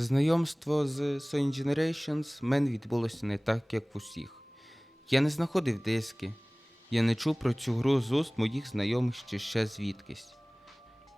Знайомство з Sony Generations в мене відбулося не так, як в усіх. Я не знаходив диски, я не чув про цю гру з уст моїх знайомих чи ще звідкись.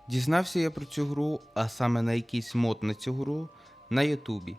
Дізнався я про цю гру, а саме на якийсь мод на цю гру, на Ютубі.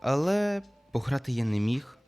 Але пограти я не міг,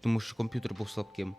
тому що комп'ютер був слабким.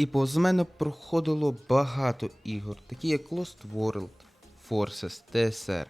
І повз мене проходило багато ігор, такі як Lost World, Forces, TSR.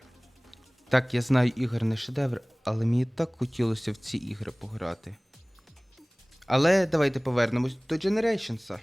Так, я знаю, ігор не шедевр, але мені так хотілося в ці ігри пограти. Але давайте повернемось до Generations.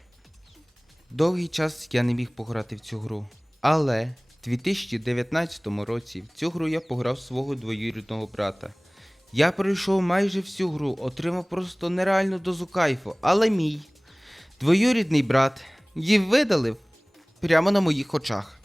Довгий час я не міг пограти в цю гру. Але в 2019 році в цю гру я пограв свого двоюрідного брата. Я пройшов майже всю гру, отримав просто нереальну дозу кайфу, але мій двоюрідний брат її видалив прямо на моїх очах.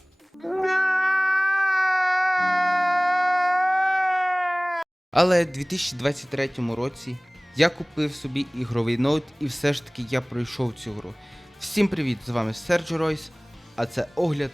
Але в 2023 році я купив собі ігровий ноут і все ж таки я пройшов цю гру. Всім привіт! З вами Серджо Ройс, а це огляд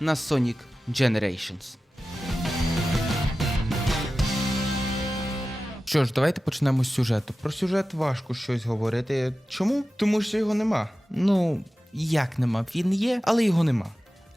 на Sonic Generations. Що ж, давайте почнемо з сюжету. Про сюжет важко щось говорити. Чому? Тому що його нема. Ну, як нема? Він є, але його нема.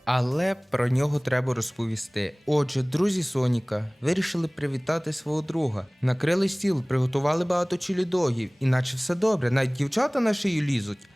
Але про нього треба розповісти. Отже, друзі Соніка вирішили привітати свого друга. Накрили стіл, приготували багато чилі-догів, іначе все добре, навіть дівчата на шию лізуть.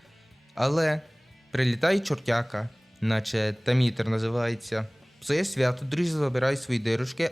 Але прилітає чортяка, наче тамітер називається. Це свято, друзі забирають свої дирочки,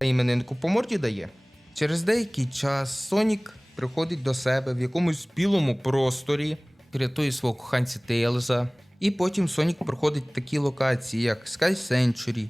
а іменинку по морді дає. Через деякий час Сонік приходить до себе в якомусь білому просторі, рятує свого коханця Тейлза. І потім Сонік проходить такі локації, як Sky Century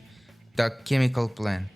та Chemical Plant.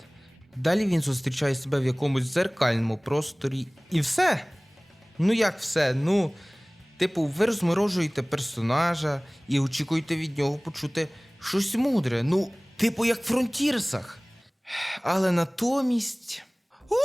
Далі він зустрічає себе в якомусь дзеркальному просторі. І все. Ну як все? Ну, типу, ви розморожуєте персонажа і очікуєте від нього почути щось мудре. Ну, типу, як в фронтірсах. Але натомість. О,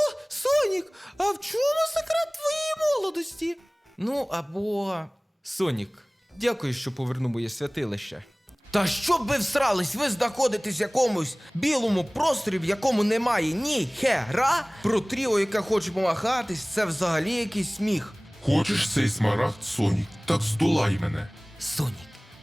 Сонік! А в чому секрет твоєї молодості? Ну, або. Сонік, дякую, що повернув моє святилище. Та щоб ви всрались, ви знаходитесь в якомусь білому просторі, в якому немає ні хера. Про тріо, яке хоче помагатись, це взагалі якийсь сміх. Хочеш цей смарагд, Сонік? Так здолай мене. Сонік,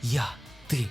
я, ти,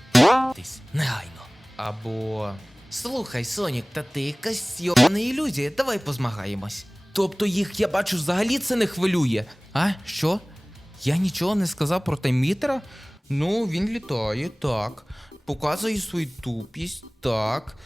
тись, негайно. Або. Слухай, Сонік, та ти якась йобана ілюзія, давай позмагаємось. Тобто їх, я бачу, взагалі це не хвилює. А, що? Я нічого не сказав про таймітера? Ну, він літає, так. Показує свою тупість, так.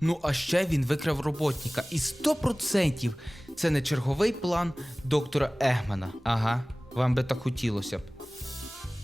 Ну, а ще він викрав роботника. І 100% це не черговий план доктора Егмана. Ага, вам би так хотілося б.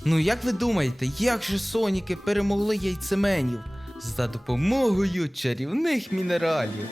Ну, як ви думаєте, як же соніки перемогли яйцеменів? За допомогою чарівних мінералів.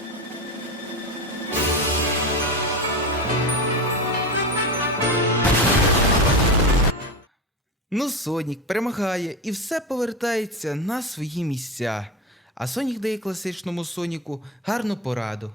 Ну, Сонік перемагає і все повертається на свої місця. А Сонік дає класичному Соніку гарну пораду.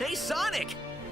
Hey, Sonic!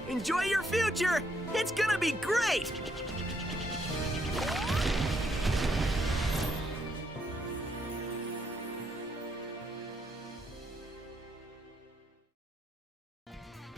Enjoy your future! It's gonna be great!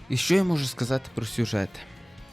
І що я можу сказати про сюжет?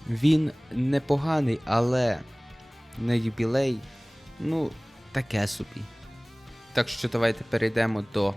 Він непоганий, але на юбілей, ну, таке собі. Так що давайте перейдемо до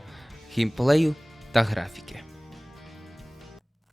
геймплею та графіки.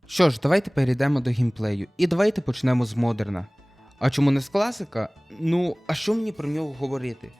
Що ж, давайте перейдемо до геймплею. І давайте почнемо з модерна. А чому не з класика? Ну, а що мені про нього говорити?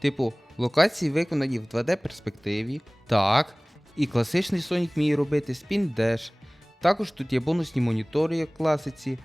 Типу, локації виконані в 2D перспективі. Так. І класичний Sonic вміє робити спін деш. Також тут є бонусні монітори, як класиці.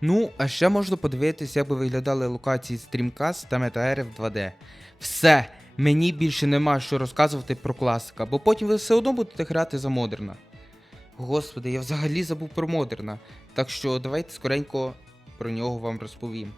Ну, а ще можна подивитись, як би виглядали локації з Dreamcast та Meta в 2D. Все! Мені більше нема що розказувати про класика, бо потім ви все одно будете грати за модерна. Господи, я взагалі забув про модерна. Так що давайте скоренько про нього вам розповім.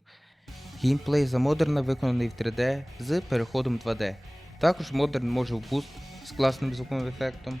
Геймплей за модерна виконаний в 3D з переходом 2D. Також модерн може в буст з класним звуковим ефектом,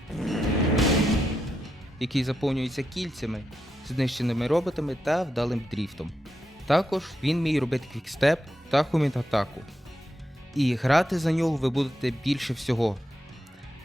який заповнюється кільцями, знищеними роботами та вдалим дріфтом. Також він вміє робити квікстеп та хумінг атаку. І грати за нього ви будете більше всього,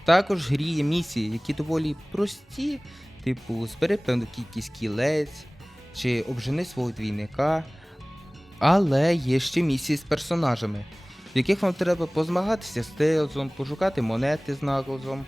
Також грі є місії, які доволі прості, типу збери певну кількість кілець чи обжени свого двійника. Але є ще місії з персонажами, в яких вам треба позмагатися з Тейлзом, пошукати монети з Наклзом.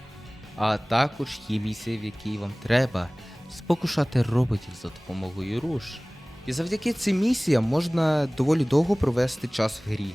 А також є місії, в якій вам треба спокушати роботів за допомогою руш. І завдяки цим місіям можна доволі довго провести час в грі.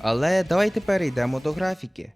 Але давайте перейдемо до графіки.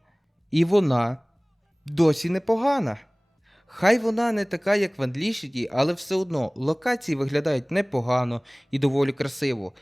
І вона досі непогана. Хай вона не така, як в Unleashed, але все одно локації виглядають непогано і доволі красиво,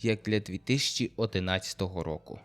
як для 2011 року.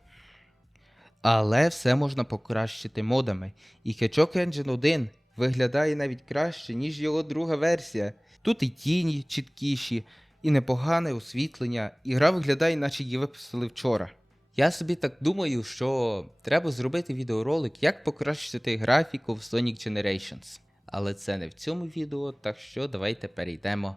Але все можна покращити модами, і Hedgehog Engine 1 виглядає навіть краще, ніж його друга версія. Тут і тіні чіткіші, і непогане освітлення, і гра виглядає, наче її випустили вчора. Я собі так думаю, що треба зробити відеоролик, як покращити графіку в Sonic Generations. Але це не в цьому відео, так що давайте перейдемо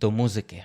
до музики.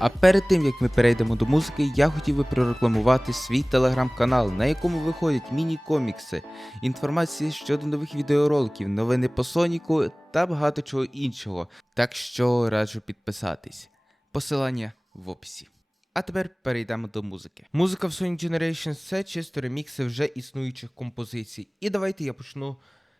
А перед тим як ми перейдемо до музики, я хотів би прорекламувати свій телеграм-канал, на якому виходять міні-комікси, інформація щодо нових відеороликів, новини по Соніку та багато чого іншого. Так що раджу підписатись. Посилання в описі. А тепер перейдемо до музики. Музика в Sonic Generations це чисто ремікси вже існуючих композицій. І давайте я почну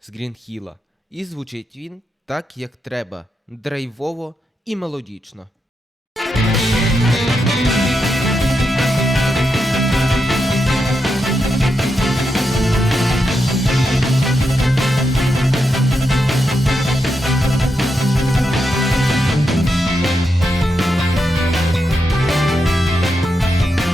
з Hill. І звучить він так, як треба, драйвово і мелодічно.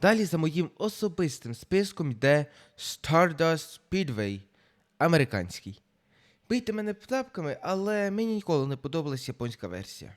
Далі за моїм особистим списком йде Stardust Speedway американський. Бийте мене птапками, але мені ніколи не подобалась японська версія.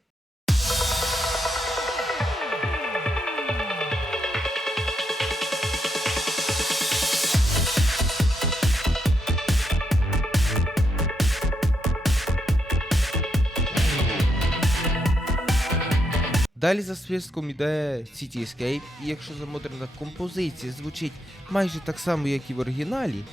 Далі за списком йде City Escape, і якщо за модерна композиція звучить майже так само, як і в оригіналі,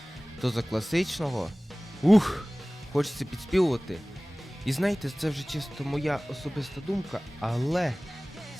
то за класичного ух, хочеться підспівувати. І знаєте, це вже чисто моя особиста думка, але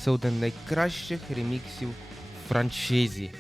це один з найкращих реміксів франшизі.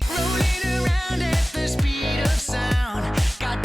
Rolling around at the speed of sound. Got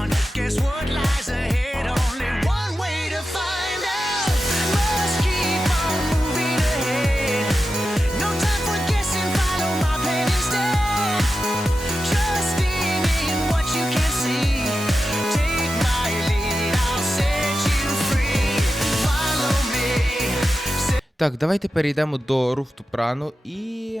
Так, давайте перейдемо до Руфту Прану і.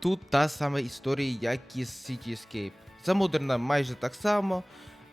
Тут та сама історія, як і з City Escape. За модерна майже так само,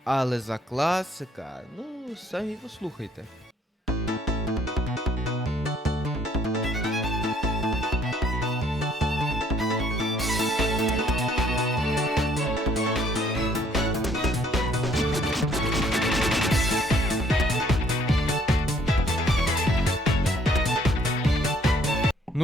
але за класика, ну, самі послухайте.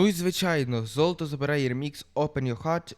Ну і звичайно, золото забирає ремікс Open Your Heart.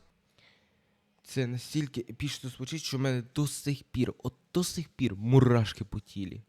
Це настільки епічно звучить, що в мене до сих пір, от до сих пір мурашки по тілі.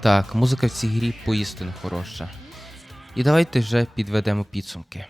Так, музика в цій грі поістину хороша. І давайте вже підведемо підсумки.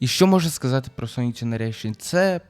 І що можна сказати про Sonic Generation? Це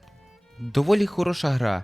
доволі хороша гра.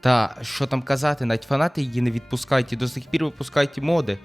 Та що там казати, навіть фанати її не відпускають і до сих пір випускають моди.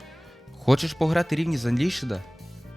Хочеш пограти рівні з Unleashed?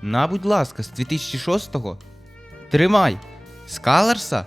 На, будь ласка, з 2006-го. Тримай! Colors?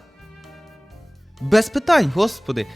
Без питань, господи.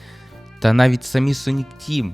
Та навіть самі Sonic Team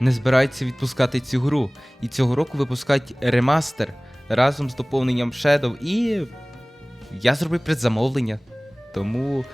не збираються відпускати цю гру. І цього року випускають ремастер разом з доповненням Shadow. І я зробив предзамовлення. Тому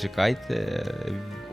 чекайте е,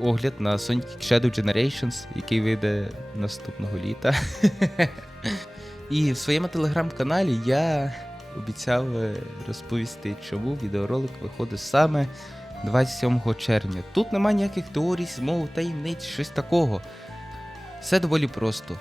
огляд на Sonic Shadow Generations, який вийде наступного літа. І в своєму телеграм-каналі я обіцяв е, розповісти, чому відеоролик виходить саме 27 червня. Тут нема ніяких теорій, змов, таємниць, щось такого. Все доволі просто.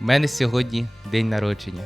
У мене сьогодні день народження.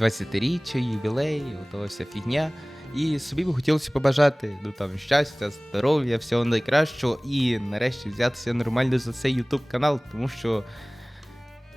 20-річчя, ювілей, готова вся фігня. І собі би хотілося побажати ну, там, щастя, здоров'я, всього найкращого і нарешті взятися нормально за цей YouTube канал, тому що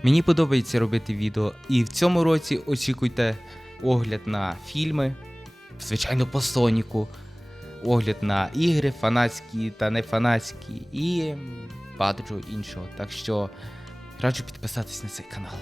мені подобається робити відео. І в цьому році очікуйте огляд на фільми, звичайно, по Соніку, огляд на ігри, фанатські та не фанатські, і багато іншого. Так що раджу підписатись на цей канал.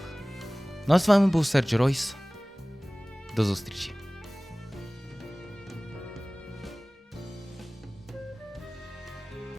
Ну а з вами був Серджі Ройс. До зустрічі!